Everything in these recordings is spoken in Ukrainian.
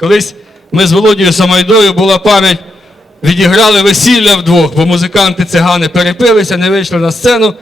Колись ми з Володією Самайдою була пам'ять, відіграли весілля вдвох, бо музиканти цигани перепилися, не вийшли на сцену.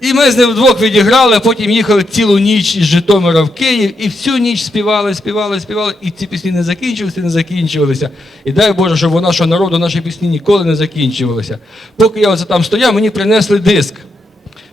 І ми з ним вдвох відіграли, а потім їхали цілу ніч із Житомира в Київ і всю ніч співали, співали, співали, і ці пісні не закінчувалися, не закінчувалися. І дай Боже, щоб у нашого народу наші пісні ніколи не закінчувалися. Поки я оце там стояв, мені принесли диск.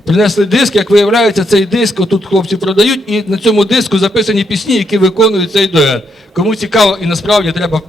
Принесли диск, як виявляється, цей диск тут хлопці продають, і на цьому диску записані пісні, які виконують цей дует. Кому цікаво, і насправді треба,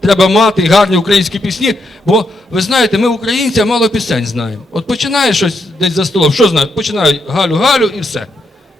треба мати гарні українські пісні, бо ви знаєте, ми українці мало пісень знаємо. От починає щось десь за столом, що знають? Починають Галю-Галю і все.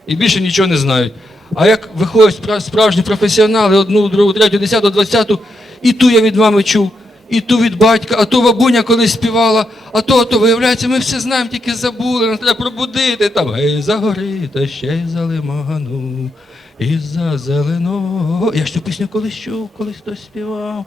І більше нічого не знають. А як виходять справжні професіонали, одну, другу, третю, десяту, двадцяту, і ту я від мами чув, і ту від батька, а ту бабуня колись співала, а то, а то, виявляється, ми все знаємо, тільки забули, нам треба пробудити там. Гей, за гори, та ще й за лиману, і за зеленого. Я ж цю пісню колись чув, колись хтось співав.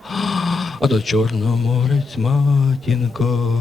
А до Чорноморець, матінко,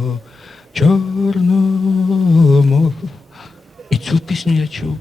Чорноморець. І цю пісню я чув.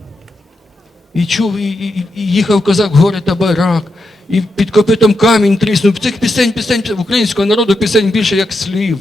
І чув, і, і, і їхав козак в гори та барак, і під копитом камінь тріснув. Цих пісень, пісень, українського народу пісень більше як слів.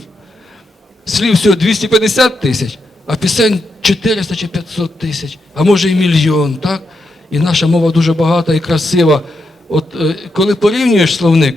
Слів всього 250 тисяч, а пісень 400 чи 500 тисяч, а може і мільйон, так? І наша мова дуже багата і красива. От е, коли порівнюєш словник,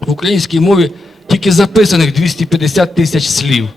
в українській мові тільки записаних 250 тисяч слів,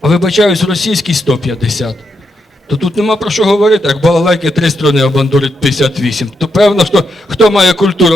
а вибачаюсь, в російській 150. То тут нема про що говорити, як балалайки три сторони, а бандурить 58. То певно, хто, хто має культуру.